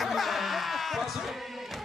감사합니다.